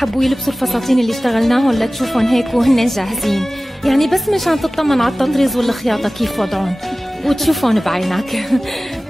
حبوا يلبسوا الفساتين اللي اشتغلناهم لتشوفهم هيك وهن جاهزين. يعني بس مشان تطمن على التطريز والخياطة كيف وضعهم. وتشوفهم بعينك.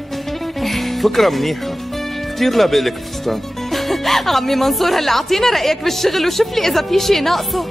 فكرة منيحة. كثير لابق لك الفستان عمي منصور هلا أعطينا رأيك بالشغل وشوف لي إذا في شيء ناقصه.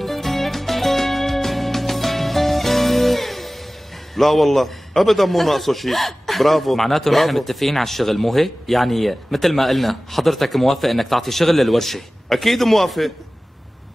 لا والله ابدا مو ناقصه شيء برافو معناته. نحن متفقين على الشغل مو هيك؟ يعني مثل ما قلنا حضرتك موافق إنك تعطي شغل للورشة. أكيد موافق.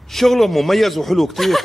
شغله مميز وحلو كثير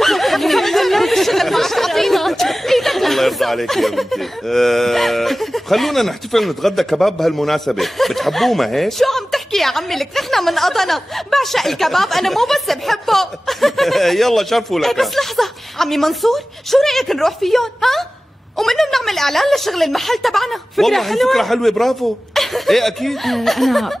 الله يرضى عليك يا بنتي. أه خلونا نحتفل ونتغدى كباب بهالمناسبة. بتحبوه ما هيك؟ شو عم تحكي يا عمي لك؟ نحن من قضنا بعشق الكباب أنا مو بس بحبه. يلا شرفوا إيه لك بس لحظة. عمي منصور شو رأيك نروح فيهم ها؟ ومنهم نعمل إعلان لشغل المحل تبعنا؟ فكرة والله هي حلوة. فكرة حلوة برافو. إيه أكيد. أنا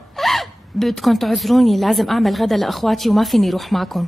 بدكم تعذروني لازم أعمل غدا لأخواتي وما فيني أروح معكم.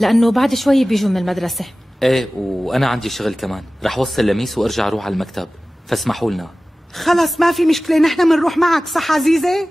لأنه بعد شوي بيجوا من المدرسة. إيه وأنا عندي شغل كمان. رح وصل لميس وأرجع أروح على المكتب. فاسمحوا لنا. خلص ما في مشكلة. نحن بنروح معك صح عزيزة؟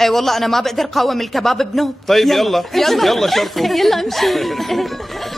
إيه والله أنا ما بقدر قاوم الكباب بنوب. طيب يلا. يلا. يلا. يلا شرفوا. يلا امشي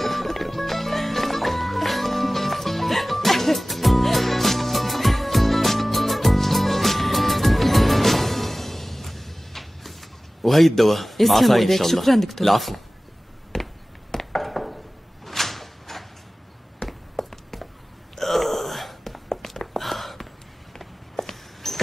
وهي الدواء مع فاي إن. شاء الله شكراً دكتور. العفو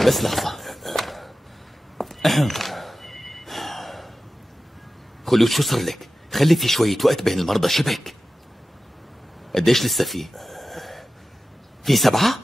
بس لحظة خلود شو صار لك؟ خلي في شوية وقت بين المرضى شبك قديش لسه في؟ في سبعة؟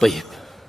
طيب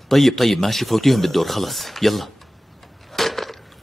طيب طيب ماشي فوتيهم بالدور خلص يلا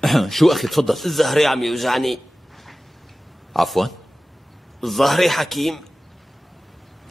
شو أخي تفضل. ظهري عم يوجعني. عفوا. ظهري حكيم.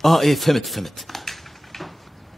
آه إيه فهمت فهمت.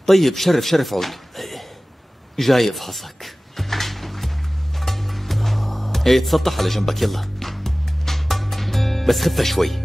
طيب شرف شرف عود. جاي إفحصك. إيه تسطح على جنبك يلا. بس خفها شوي.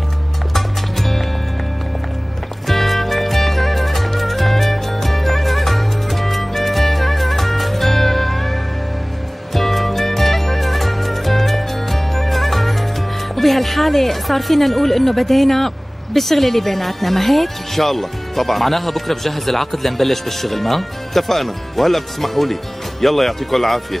وبهالحالة صار فينا نقول إنه بدينا بالشغل اللي بيناتنا ما هيك؟ إن شاء الله طبعا. معناها بكرة بجهز العقد لنبلش بالشغل ما؟ اتفقنا. وهلا بتسمحوا لي. يلا يعطيكم العافية.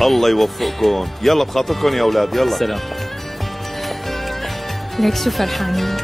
الله يوفقكم. يلا بخاطركم يا أولاد يلا. سلام. ليك شو فرحانين.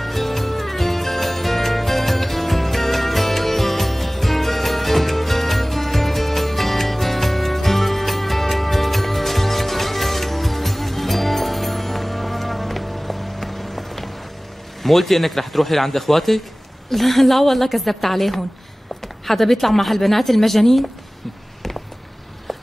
مو قلتي إنك رح تروحي لعند إخواتك؟ لا لا والله كذبت عليهم. حدا بيطلع مع هالبنات المجانين؟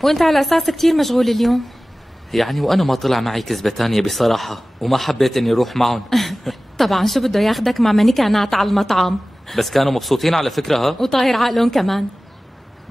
وأنت على أساس كتير مشغول اليوم. يعني وأنا ما طلع معي كذبة تانية بصراحة وما حبيت إني أروح معهم. طبعا شو بده ياخدك مع منكعنات على المطعم؟ بس كانوا مبسوطين على فكرة ها؟ وطاير عقلهم كمان.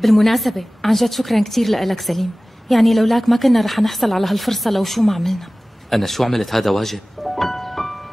بالمناسبة عن جد شكرا كتير لك سليم. يعني لولاك ما كنا رح نحصل على هالفرصة لو شو ما عملنا. أنا شو عملت؟ هذا واجب.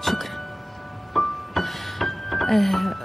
شكرا. آه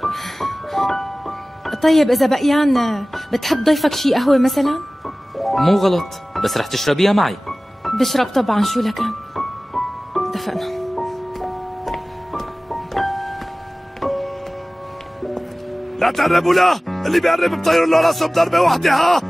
طيب إذا بقيان بتحب ضيفك شي قهوة مثلا؟ مو غلط بس رح تشربيها معي. بشرب طبعا شو لكان اتفقنا. لا تقربوا له اللي بيقرب بطيروا له راسه بضربة واحدة ها؟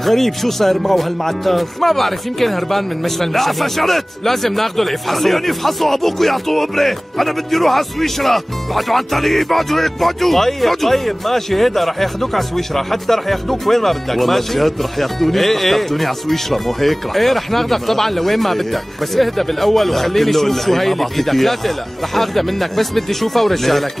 غريب شو صاير معه هالمعتاف ما بعرف يمكن هربان من مشفى لا فشلت. لازم ناخده ليفحصوه. خليهم يفحصوا أبوك ويعطوه ابره أنا بدي أروح على سويشرا. بعدوا عن طريقي بعدوا هيك بعدوا. طيب بعدوا. طيب ماشي هيدا رح ياخدوك على سويشرا. حتى رح ياخدوك وين ما بدك والله ماشي؟ جد رح ياخذوني إيه رح إيه. ياخذوني على سويشرا مو هيك رح إيه رح ناخدك طبعا لوين ما إيه. بدك. بس اهدى بالأول لا، وخليني أشوف شو هي اللي بإيدك. لا. تقلق رح آخدها منك بس بدي اشوفها ورجع. لك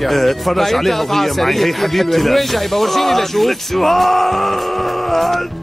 إيه، اياها اتفرج باين عليها وهي معي. هي حبيبتي. وين جايبها ورجيني لشوف. لك سواد.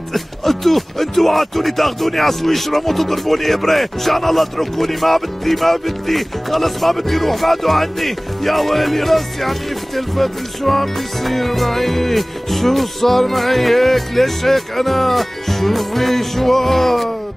أنتوا أنتوا وعدتوني تاخذوني على سويشرا مو تضربوني ابره. مشان الله اتركوني ما بدي ما بدي خلص ما بدي روح بعدوا عني يا ويلي راسي عم يفتل شو عم بيصير معي شو صار معي هيك ليش هيك أنا شو في شو هاد؟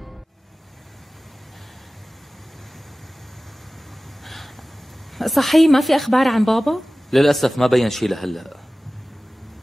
صحيح ما في أخبار عن بابا؟ للأسف ما بين شي لهلأ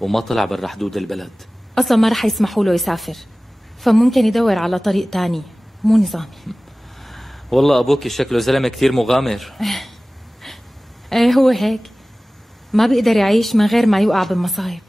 وما طلع برا حدود البلد. أصلا ما رح يسمحوا له يسافر. فممكن يدور على طريق تاني. مو نظامي. والله أبوك شكله زلمة كتير مغامر. إيه هو هيك. ما بيقدر يعيش من غير ما يوقع بمصايب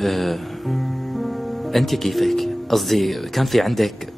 آه، أنت كيفك؟ قصدي كان في عندك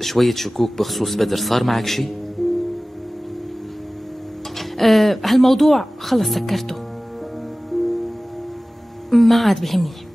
شوية شكوك بخصوص بدر صار معك شي؟ أه هالموضوع خلص سكرته. ما عاد بهمني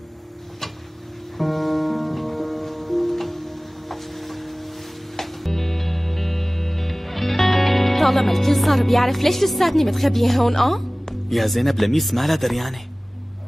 طالما الكل صار بيعرف ليش لساتني متخبية هون آه؟ يا زينب لميس ما لها دريانة.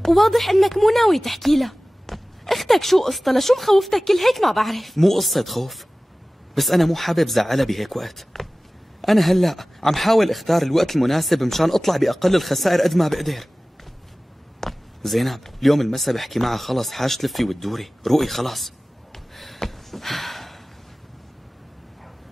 وواضح إنك مو ناوي تحكي لها. أختك شو قصتها؟ لشو مخوفتك؟ كل هيك ما بعرف. مو قصة خوف بس أنا مو حابب زعلها بهيك وقت. أنا هلأ عم حاول إختار الوقت المناسب مشان أطلع بأقل الخسائر قد ما بقدر. زينب اليوم المساء بحكي معها خلص حاج تلفي وتدوري روقي خلاص.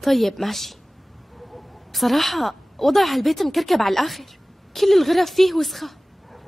طيب ماشي. بصراحة وضع هالبيت مكركب على الآخر. كل الغرف فيه وسخة.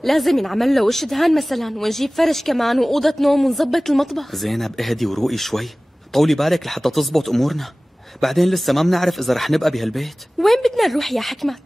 لازم ينعمل له وش دهان مثلا ونجيب فرش كمان وأوضة نوم ونظبط المطبخ. زينب اهدي وروقي شوي. طولي بالك لحتى تزبط أمورنا. بعدين لسه ما بنعرف إذا رح نبقى بهالبيت. وين بدنا نروح يا حكمت؟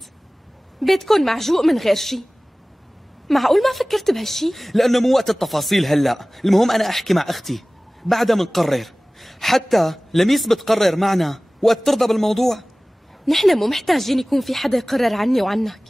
بيتكم معجوق من غير شي. معقول ما فكرت بهالشي؟ لأنه مو وقت التفاصيل هلأ. المهم أنا أحكي مع أختي. بعدها منقرر. حتى لميس بتقرر معنا وقت ترضى بالموضوع. نحن مو محتاجين يكون في حدا يقرر عني وعنك.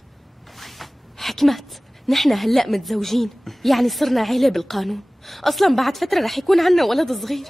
حكمت نحن هلأ متزوجين. يعني صرنا عيلة بالقانون. أصلا بعد فترة رح يكون عنا ولد صغير.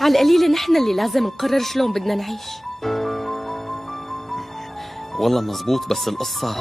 على القليلة نحن اللي لازم نقرر شلون بدنا نعيش. والله مزبوط بس القصة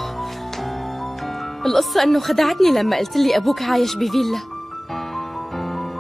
القصة أنه خدعتني لما قلت لي أبوك عايش بفيلا.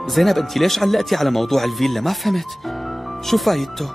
زينب انت ليش علقتي على موضوع الفيلا؟ ما فهمت. شو فايدته؟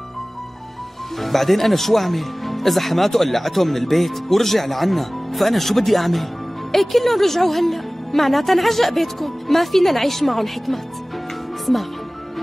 بعدين أنا شو أعمل؟ إذا حماته قلعته من البيت ورجع لعنا فأنا شو بدي أعمل؟ إيه كلهم رجعوا هلا. معناتها نعجق بيتكم. ما فينا نعيش معهم حكمت اسمع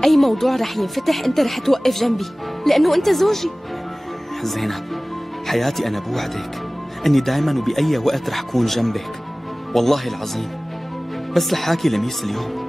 أي موضوع رح ينفتح أنت رح توقف جنبي لأنه أنت زوجي. زينب حياتي أنا بوعدك. أني دايما وبأي وقت رح كون جنبك. والله العظيم. بس لحاكي لميس اليوم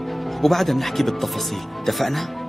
وبعدها بنحكي بالتفاصيل. اتفقنا؟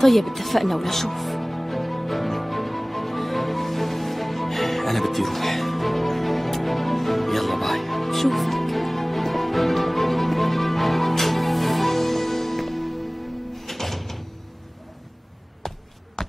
طيب اتفقنا ولا شوف أنا بدي أروح يلا باي. بشوفك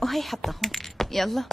وهي حطها هون. يلا.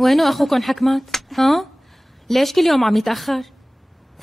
وينو اخوكم حكمت؟ ها؟ ليش كل يوم عم يتأخر؟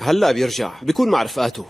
هلا بيرجع بيكون مع رفقاته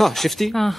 ها شفتي؟ آه.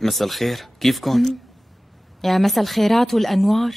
مساء الخير. كيفكن؟ يا مسا الخيرات والأنوار.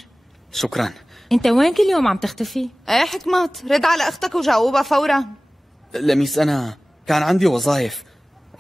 شكرا. أنت وين كل يوم عم تختفي؟ إيه حكمت رد على أختك وجاوبها فورا. لميس أنا كان عندي وظايف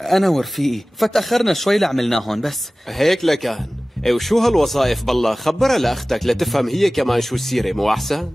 أنا ورفيقي. فتأخرنا شوي لعملناهن بس. هيك لكان إيه وشو هالوظائف بالله خبرها لاختك لتفهم هي كمان شو السيرة مو أحسن؟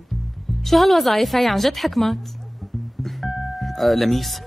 شو هالوظائف هي؟ عن جد حكمت. آه لميس.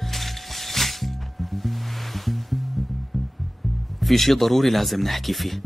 في شي ضروري لازم نحكي فيه.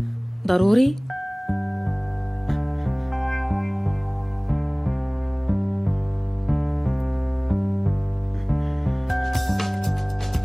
ضروري؟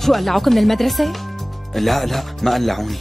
شو قلعوك من المدرسة؟ لا لا ما قلعوني.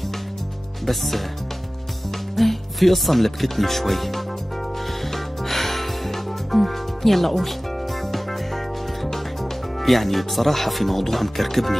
بس إيه. في قصة ملبكتني شوي. يلا قول. يعني بصراحة في موضوع مكركبني.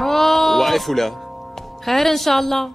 و... واقف ولا خير إن شاء الله.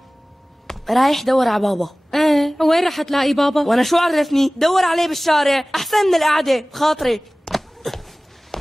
رايح دور على بابا. إيه وين رح تلاقي بابا؟ وأنا شو عرفني؟ دور عليه بالشارع أحسن من القعدة. بخاطري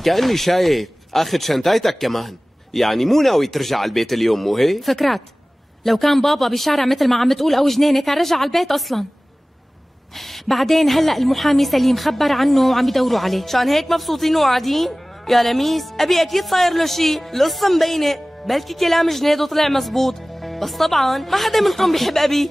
كأني شايف اخذ شنطايتك كمان. يعني مو ناوي ترجع على البيت اليوم مو هيك؟ فكرات لو كان بابا بالشارع مثل ما عم تقول أو جنينة كان رجع على البيت أصلا. بعدين هلأ المحامي سليم خبر عنه وعم يدوروا عليه. شان هيك مبسوطين وقاعدين؟ يا لميس أبي أكيد صاير له شيء القصة مبينة. بلكي كلام جنيد وطلع مزبوط. بس طبعا ما حدا منكم بيحب أبي.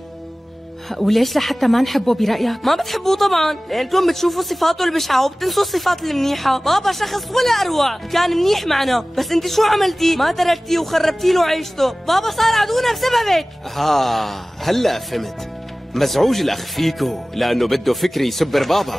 وليش لحتى ما نحبه برأيك؟ ما بتحبوه طبعا. لأنكم بتشوفوا صفاته البشعه وبتنسوا الصفات المنيحه بابا شخص ولا أروع. كان منيح معنا. بس انت شو عملتي ما تركتيه وخربتي له عيشته. بابا صار عدونا بسببك. ها هلا فهمت. مزعوج الأخ فيكو لأنه بده فكري يسبر بابا.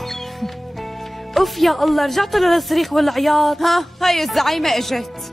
أوف يا الله رجعت للصريخ والعياط. ها هاي الزعيمة إجت.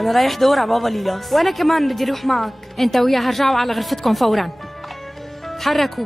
أنا رايح دور على بابا ليلاس. وأنا كمان بدي أروح معك. أنت وياها رجعوا على غرفتكم فورا. تحركوا.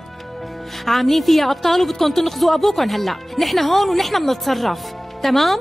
عاملين فيها أبطال وبدكم تنقذوا أبوكم هلأ. نحن هون ونحن بنتصرف. تمام؟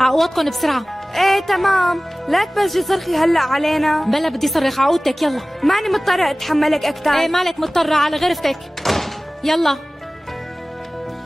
عقواتكم بسرعة. إيه تمام. لا تبلشي صرخي هلأ علينا. بلا بدي صرخ عقودتك يلا. ماني مضطرة أتحملك أكثر إيه مالك مضطرة على غرفتك. يلا.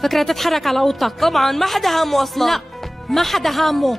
فكرة تتحرك على اوضتك طبعا ما حدا هامه أصلا. لا ما حدا هامه.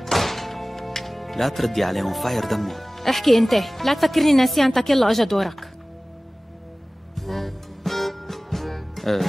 لا تردي عليهم فاير دمه. احكي انت. لا تفكرني نسيانتك يلا اجا دورك. أه.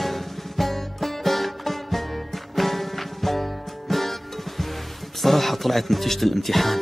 بصراحة طلعت نتيجة الامتحان.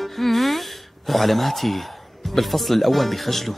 وعلاماتي بالفصل الأول بخجلوا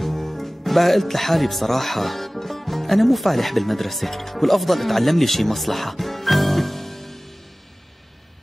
بقى قلت لحالي بصراحة أنا مو فالح بالمدرسة والأفضل أتعلم لي شي مصلحة.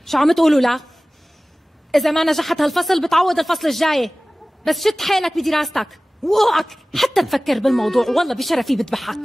شو عم تقولوا لا؟ إذا ما نجحت هالفصل بتعوض الفصل الجاي. بس شد حيلك بدراستك. واوعك حتى تفكر بالموضوع والله بشرفي بذبحك.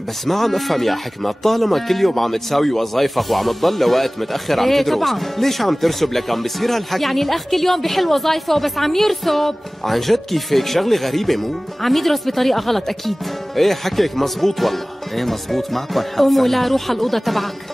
بس ما عم أفهم يا حكمة طالما كل يوم عم تساوي وظايفك وعم تضل لوقت متأخر عم إيه تدرس طبعاً. ليش عم ترسب لك عم بصير هالحكي؟ يعني الأخ كل يوم بحل وظايفه بس عم يرسب. عن جد كيف هيك شغلة غريبة مو؟ عم يدرس بطريقة غلط أكيد. إيه حكيك مزبوط والله. إيه مزبوط معكم حق قوم فعلاً. ولا روح على الأوضة تبعك.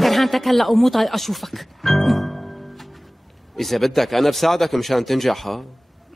كرهانتك هلا ومو طايقه أشوفك. إذا بدك أنا بساعدك مشان تنجح ها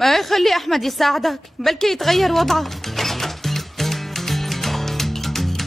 إيه خلي أحمد يساعدك بلكي يتغير وضعه.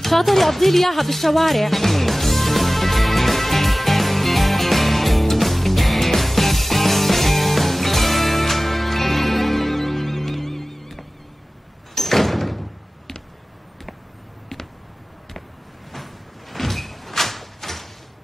شاطر يقضي لي إياها بالشوارع.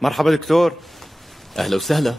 مرحبا دكتور. أهلا وسهلا.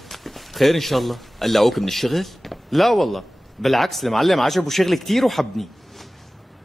خير إن شاء الله. قلعوك من الشغل؟ لا والله. بالعكس المعلم عجبه شغلي كتير وحبني.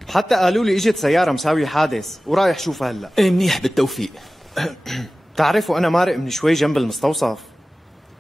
حتى قالوا لي إجت سيارة مساوي حادث ورايح شوفها هلا. إيه منيح بالتوفيق. بتعرفوا أنا مارق من شوي جنب المستوصف.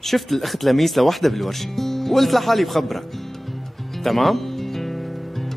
شفت الأخت لميس لوحدة بالورشة وقلت لحالي بخبرك. تمام؟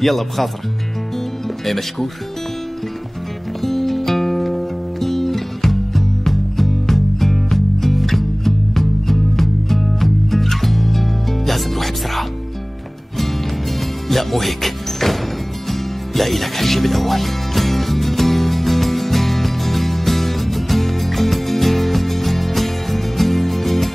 يلا بخاطرك. إيه مشكور.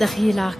دخيلك.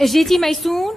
اجيتي ميسون؟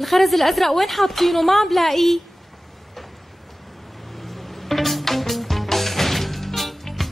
الخرز الأزرق وين حاطينه ما عم بلاقيه.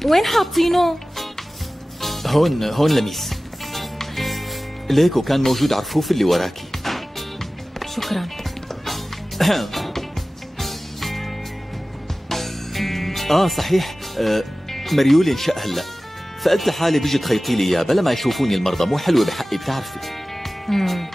وين حاطينه هون هون لميس. ليك وكان موجود عرفوف اللي وراكي. شكرا. آه صحيح. آه مريولي انشق هلا. فقلت لحالي بيجي تخيطي لي إياه بلا ما يشوفوني المرضى مو حلوة بحقي بتعرفي. مم.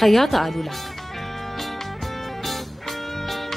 خياطة قالوا لك.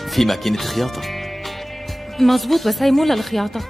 في ماكينة خياطة. مزبوط بس هي مو للخياطة.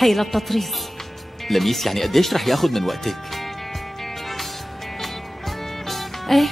هي للتطريز. لميس يعني قديش رح ياخذ من وقتك؟ إيه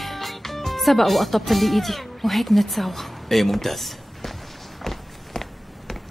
سبق وقطبت لي إيدي وهيك بنتساوى. إيه ممتاز.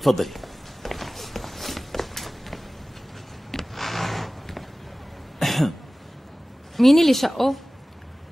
تفضلي. مين اللي شقه؟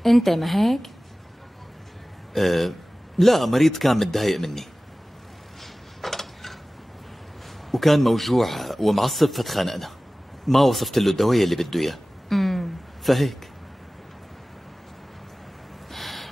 انت ما هيك؟ آه لا مريض كان متضايق مني وكان موجوع ومعصب فتخانقنا ما وصفت له الدواء اللي بده إياه فهيك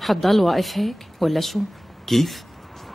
حتضل واقف هيك ولا شو؟ كيف؟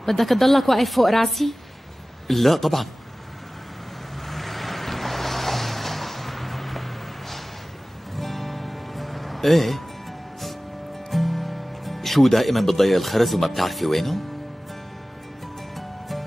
بدك تضلك واقف فوق راسي؟ لا طبعا إيه شو دائما بتضيع الخرز وما بتعرفي وينه؟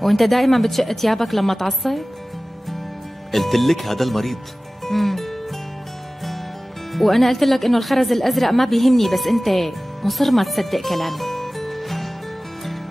وأنت دائما بتشق ثيابك لما تعصب؟ قلت لك هذا المريض امم وأنا قلت لك إنه الخرز الأزرق ما بيهمني بس أنت مصر ما تصدق كلامي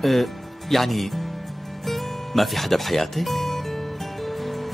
أه يعني ما في حدا بحياتك؟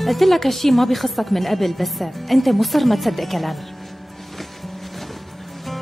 قلت لك هالشي ما بيخصك من قبل بس أنت مصر ما تصدق كلامي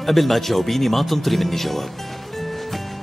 قبل ما تجاوبيني ما تنطري مني جواب.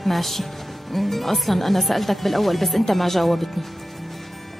ماشي. أمم، أصلا أنا سألتك بالأول بس أنت ما جاوبتني.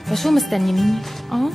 فشو مستني مني؟ آه؟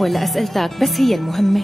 ولا اسئلتك بس هي المهمة.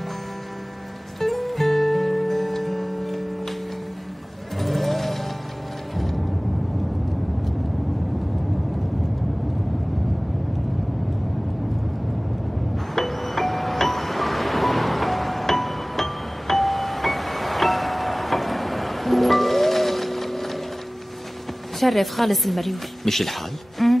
شرف خالص المريول. مش الحال؟ أمم.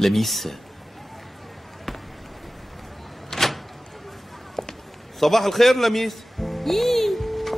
لميس. صباح الخير لميس.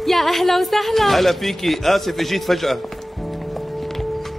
يا أهلا وسهلا. هلا فيكي آسف إجيت فجأة.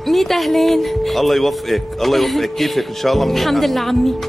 ميت أهلين. الله يوفقك الله يوفقك. كيفك؟ إن شاء الله منيحة. الحمد لله عمي.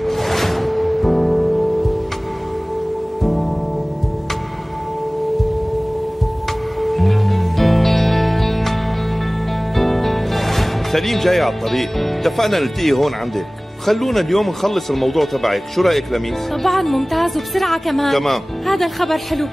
سليم جاي على الطريق. اتفقنا نلتقي هون عندك. خلونا اليوم نخلص الموضوع تبعك. شو رأيك لميس؟ طبعا ممتاز وبسرعة كمان. تمام. هذا الخبر حلو.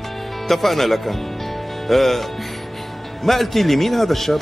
اتفقنا لك. آه ما قلتي لي مين هذا الشاب؟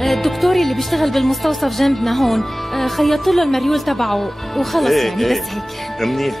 الدكتور اللي بيشتغل بالمستوصف جنبنا هون. أه، خيطوا له المريول تبعه وخلص إيه، يعني إيه. بس هيك. منيح.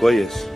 كويس.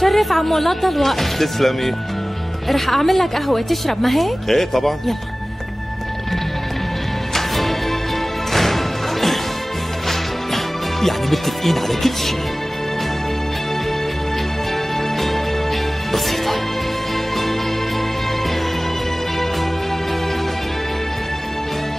شرف عمو لا تضل وقت تسلمي. رح أعمل لك قهوة. تشرب ما هيك إيه طبعا. يلا. يعني متفقين على كل شيء. بسيطة.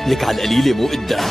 لك على القليلة مو قدامي.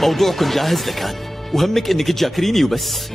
موضوعكم جاهز لكان. وهمك إنك تجاكريني وبس.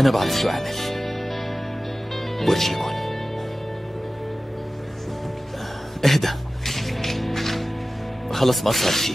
أنا بعرف شو أعمل. برجيكم. اهدى. خلص ما صار شي.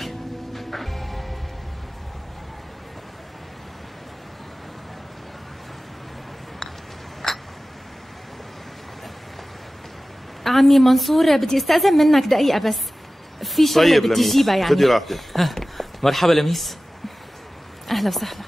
عمي منصور بدي استأذن منك دقيقة بس. في شغلة طيب بدي اجيبها خدي يعني. راحتك. مرحبا لميس. أهلا وسهلا.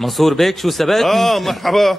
منصور بيك شو سبقتني آه مرحبا.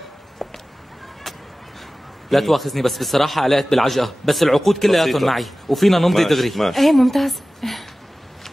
لا تواخذني بس بصراحة علقت بالعجقة. بس العقود كلياتهم. معي وفينا نمضي ماشي، دغري. ماشي. إيه ممتاز.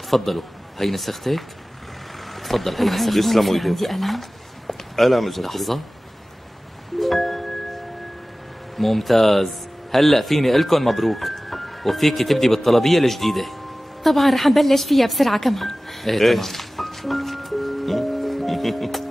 تفضلوا. هي نسختك تفضل هي نسختك يسلموا ايديك. عندي قلم قلم اذا لحظة. ممتاز. هلا فيني لكم مبروك وفيك تبدي بالطلبية الجديدة. طبعا رح نبلش فيها بسرعة كمان. إيه, إيه. تمام.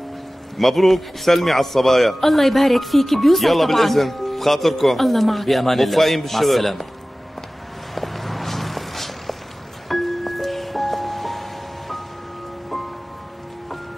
مبروك. سلمي على الصبايا. الله يبارك فيك بيوصل يلا طبعا. بالإذن. بخاطركم الله معك. بأمان الله. موفقين مع بالشغل. السلامة.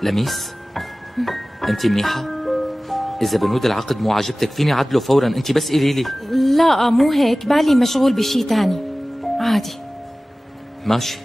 لميس أنت منيحة؟ إذا بنود العقد مو عاجبتك فيني عدله فورا. أنت بس قولي لي. لا مو هيك. بالي مشغول بشي تاني. عادي. ماشي.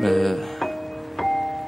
أه،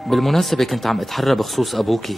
بالمناسبة كنت عم أتحرى بخصوص أبوكي.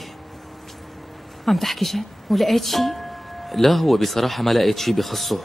عم تحكي جد؟ ولقيت شي؟ لا هو بصراحة ما لقيت شي بخصه.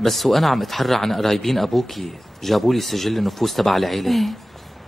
بس وأنا عم أتحرى عن قرايبين أبوكي جابوا لي سجل النفوس تبع العيلة. إيه.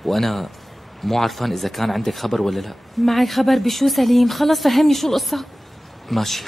وأنا مو عرفان إذا كان عندك خبر ولا لا. معك خبر بشو سليم؟ خلص فهمني شو القصة. ماشي.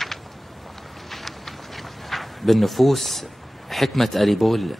بالنفوس حكمة أليبول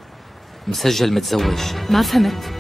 مسجل متزوج. ما فهمت.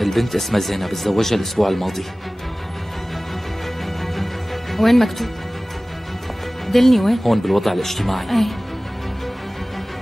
البنت اسمها زينب تزوجها الأسبوع الماضي. وين مكتوب؟ دلني وين؟ هون بالوضع الاجتماعي. إيه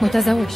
متزوج.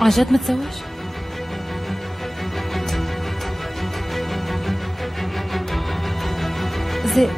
عن جد متزوج؟ زي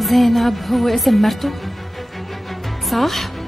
زينب هو اسم مرته؟ صح؟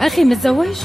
أخي متزوج؟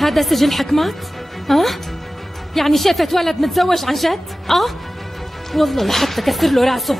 هذا سجل حكمات؟ ها؟ يعني شافت ولد متزوج عن جد؟ آه والله لحتى كسر له راسه.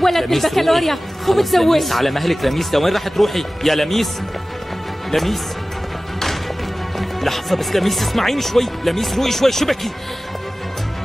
ولد بالبكالوريا. ومتزوج على مهلك. لميس لوين رح تروحي يا لميس. لميس. لحظة بس لميس اسمعيني شوي. لميس روقي شوي شبكي.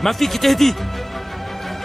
ما فيك تهدي.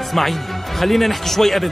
اسمعيني خلينا نحكي شوي قبل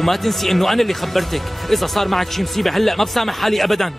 وما تنسي إنه أنا اللي خبرتك. إذا صار معك شي مصيبة هلأ ما بسامح حالي ابدا.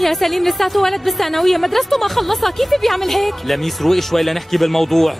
يا سليم لساته ولد بالثانوية. مدرسته ما خلصها. كيف بيعمل هيك؟ لميس روقي شوي لنحكي بالموضوع.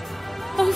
أوف.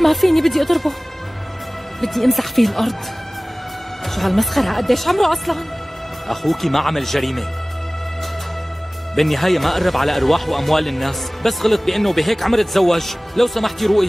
ما فيني بدي أضربه. بدي أمسح فيه الأرض. شو هالمسخرة؟ قديش عمره أصلا؟ أخوك ما عمل جريمة. بالنهاية ما قرب على أرواح وأموال الناس بس غلط بأنه بهيك عمر تزوج. لو سمحتي روقي.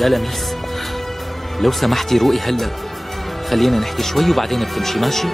يا لميس لو سمحتي روقي هلا خلينا نحكي شوي وبعدين بتمشي ماشي؟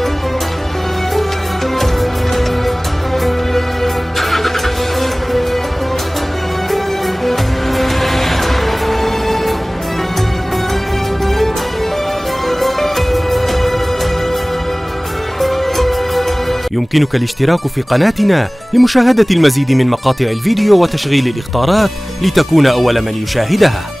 يمكنك الاشتراك في قناتنا لمشاهدة المزيد من مقاطع الفيديو وتشغيل الإخطارات لتكون أول من يشاهدها.